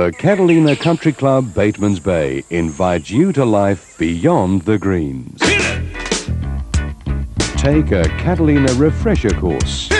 The Catalina Country Club, Bateman's Bay, invites you to life beyond the greens. Take a Catalina refresher course.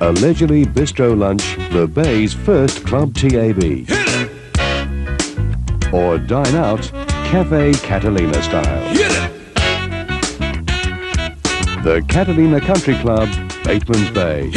A leisurely bistro lunch, the Bay's first club TAB. Or dine out, Cafe Catalina style. The Catalina Country Club, Bateman's Bay.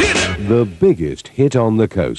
The biggest hit on the coast.